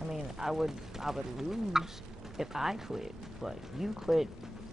I mean, I would I would lose if I quit, but you quit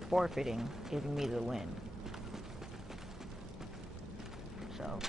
forfeiting, giving me the win. So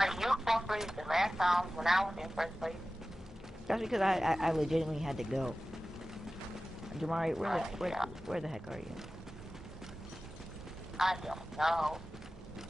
Are you forfeited the last time when I was in first place? that's because I I, I legitimately had to go. Jamari, where the oh, where, Yeah. where the heck are you? I don't know.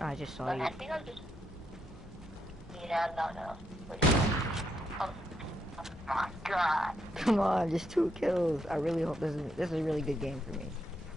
I just saw But you. I think I'm just. Yeah, no, no. What is that? Oh, oh my god. Come on, just two kills. I really hope this is this is a really good game for me.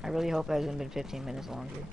I really hope it hasn't been 15 minutes longer.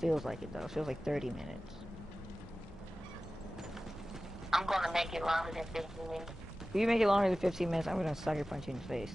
Feels like it though. Feels like 30 minutes. I'm gonna make it longer than 15 minutes. If you make it longer than 15 minutes, I'm gonna sucker punch you in the face.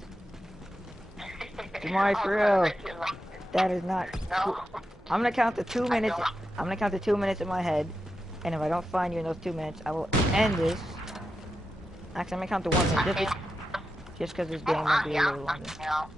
Jamari, for real. make it longer. That is not. No. I'm gonna count the two minutes. I'm gonna count the two minutes in my head, and if I don't find you in those two minutes, I will end this. Actually, I'm gonna count the one just, just because this game might be a little longer.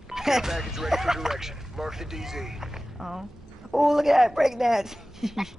Package ready for direction. Mark the DZ. Oh. Oh, look at that breakdance.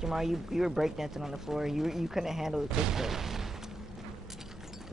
Jamar, you you were breakdancing on the floor. You you couldn't handle the pistol.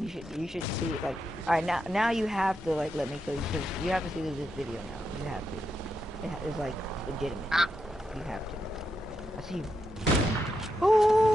You should you should see it, like. All right, now now you have to like let me kill you because you have to see this video now. You have to. It it's like legitimate. You have to. I see you. Ooh.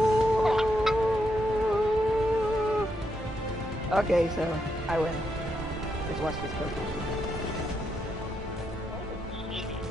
Okay, so I win. Just watch this.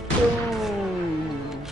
Boom.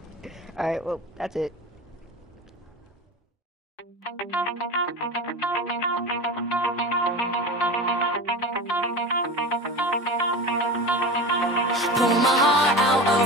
Alright, well, that's it. Pull my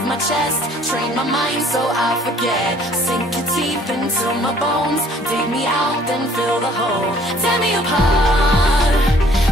my chest. Train my mind so I forget. Sink your teeth into my bones. Dig me out, then fill the hole. Tear me apart.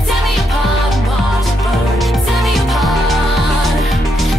Tear me apart, watch it burn. Tear me apart.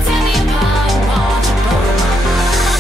Tear me apart, watch it burn.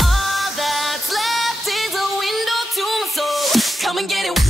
All that's left is a window to my soul. Come and get it.